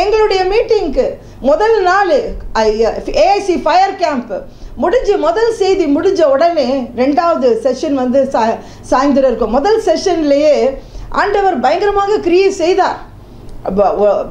எங்களுடைய மீட்டிங்க்கு முதல் நாள் ஏஐசி ஃபயர் கேம்ப் முடிஞ்சு முதல் செய்தி முடிஞ்ச உடனே ரெண்டாவது செஷன் வந்து சா சாயந்தரம் இருக்கும். முதல் செஷன்லேயே ஆண்டவர் பயங்கரமாக கிரியை செய்தார்.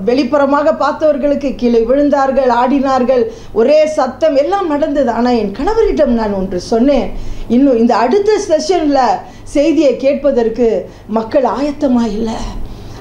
வெளிப்புறமாக பார்த்தவர்களுக்கு கீழே விழுந்தார்கள் ஆடினார்கள். ஒரே சத்தம் எல்லாம் நடந்தது. ஆனால் என் கணவரிடம் நான் ஒன்று சொன்னேன். இன்னும் இந்த அடுத்த செஷனில் செய்தியை கேட்பதற்கு மக்கள் ஆயத்தமாக இல்லை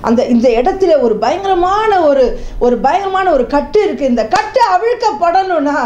அந்த இந்த இடத்துல ஒரு பயங்கரமான ஒரு ஒரு பயங்கரமான ஒரு கட்டு இருக்குது இந்த கட்டு அவிழ்க்கப்படணும்னா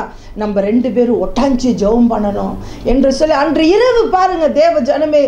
நம்ம ரெண்டு பேரும் ஒட்டாஞ்சி ஜெபம் பண்ணணும் என்று சொல்லி அன்று இரவு பாருங்கள் தேவ ஜனமே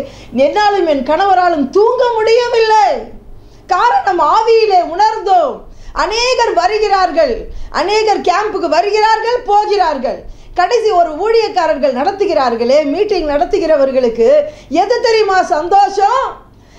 என்னாலும் என் கணவராலும் தூங்க முடியவில்லை. காரணம் ஆவியிலே உணர்ந்தோம். அநேகர் வருகிறார்கள். அநேகர் கேம்புக்கு வருகிறார்கள் போகிறார்கள். கடைசி ஒரு ஊழியக்காரர்கள் நடத்துகிறார்களே மீட்டிங் நடத்துகிறவர்களுக்கு எது தெரியுமா சந்தோஷம்?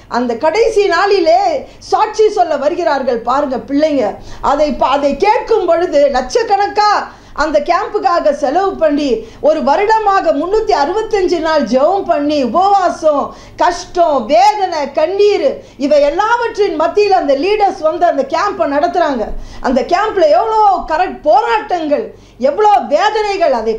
அந்த கடைசி நாளிலே சாட்சி சொல்ல வருகிறார்கள் பாருங்க பிள்ளைங்க. அதை அதை கேட்கும் பொழுது லட்சக்கணக்கா அந்த கேம்புக்காக செலவு பண்ணி ஒரு வருடமாக முந்நூற்றி அறுபத்தஞ்சு நாள் ஜெபம் பண்ணி உபவாசம் கஷ்டம் வேதனை கண்ணீர் இவை எல்லாவற்றின் மத்தியில் அந்த லீடர்ஸ் வந்து அந்த கேம்பை நடத்துகிறாங்க அந்த கேம்பில் எவ்வளோ கரெக்ட் போராட்டங்கள் எவ்வளோ வேதனைகள் அதை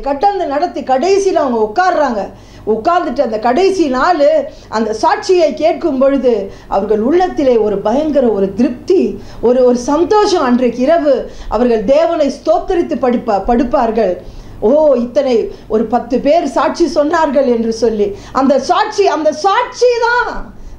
கட்டந்து நடத்தி கடைசியில் அவங்க உட்காடுறாங்க உட்கார்ந்துட்டு அந்த கடைசி நாள் அந்த சாட்சியை கேட்கும் பொழுது அவர்கள் உள்ளத்திலே ஒரு பயங்கர ஒரு திருப்தி ஒரு ஒரு சந்தோஷம் அன்றைக்கு இரவு. அவர்கள் தேவனை ஸ்தோத்தரித்து படுப்பா படுப்பார்கள். ஓ இத்தனை ஒரு பத்து பேர் சாட்சி சொன்னார்கள் என்று சொல்லி. அந்த சாட்சி அந்த சாட்சி தான்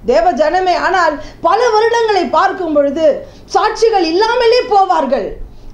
தேவ ஜனமே ஆனால் பல வருடங்களை பார்க்கும் பொழுது சாட்சிகள் இல்லாமலே போவார்கள்.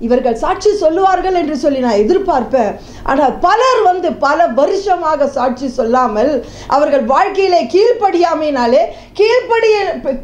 இவர்கள் சாட்சி சொல்லுவார்கள் என்று சொல்லி நான் எதிர்பார்ப்பேன். ஆனால் பலர் வந்து பல வருஷமாக சாட்சி சொல்லாமல் அவர்கள் வாழ்க்கையிலே கீழ்ப்படியாமையினாலே கீழ்ப்படிய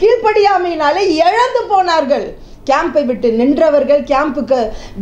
கீழ்ப்படியாமையினாலே இழந்து போனார்கள். கேம்பை விட்டு நின்றவர்கள் கேம்புக்கு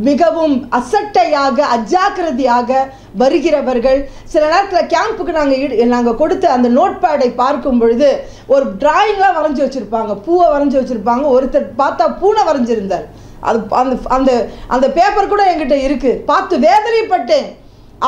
மிகவும் அசட்டையாக அஜாக்கிரதையாக வருகிறவர்கள். சில நேரத்தில் கேம்புக்கு நாங்கள் நாங்கள் கொடுத்த அந்த நோட் பேடை பார்க்கும் பொழுது ஒரு டிராயிங்லாம் வரைஞ்சி வச்சுருப்பாங்க பூவை வரைஞ்சி வச்சுருப்பாங்க ஒருத்தர் பார்த்தா பூனை வரைஞ்சிருந்தார். அது அந்த அந்த அந்த பேப்பர் கூட என்கிட்ட இருக்குது பார்த்து வேதனைப்பட்டேன்.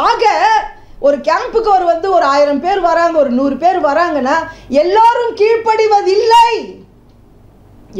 ஆக ஒரு கேம்புக்கு ஒரு வந்து ஒரு ஆயிரம் பேர் வராங்க ஒரு நூறு பேர் வராங்கன்னா எல்லாரும் கீழ்ப்படிவதில்லை.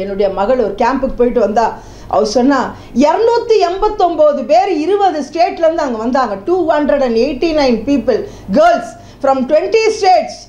என்னுடைய மகள் ஒரு கேம்புக்கு போயிட்டு வந்தா. அவர் சொன்னா இரநூத்தி எண்பத்தொம்போது பேர் இருபது ஸ்டேட்லேருந்து அங்கே வந்தாங்க. Two hundred and eighty nine people girls from twenty states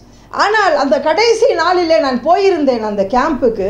ஆனால் அந்த கடைசி நாளிலே நான் போயிருந்தேன் அந்த கேம்புக்கு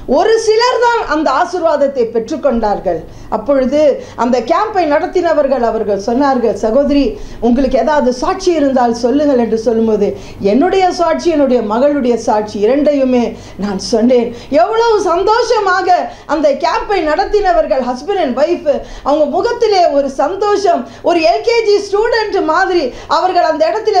ஒரு சிலர் தான் அந்த ஆசீர்வாதத்தை பெற்றுக்கொண்டார்கள். அப்பொழுது அந்த கேம்பை நடத்தினவர்கள் அவர்கள் சொன்னார்கள் சகோதரி உங்களுக்கு ஏதாவது சாட்சி இருந்தால் சொல்லுங்கள் என்று சொல்லும்போது என்னுடைய சாட்சி என்னுடைய மகளுடைய சாட்சி இரண்டையுமே நான் சொன்னேன். எவ்வளவு சந்தோஷமாக அந்த கேம்பை நடத்தினவர்கள் ஹஸ்பண்ட் அண்ட் ஒய்ஃப் அவங்க முகத்திலே ஒரு சந்தோஷம் ஒரு எல்கேஜி ஸ்டூடெண்ட் மாதிரி அவர்கள் அந்த இடத்துல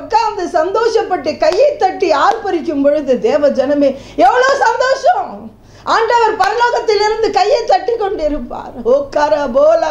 உட்கார்ந்து சந்தோஷப்பட்டு கையை தட்டி ஆர்ப்பரிக்கும் பொழுது தேவ ஜனமே எவ்வளவு சந்தோஷம்! ஆண்டவர் பரலோகத்திலிருந்து கையை தட்டி கொண்டிருப்பார் ஓ கர போலா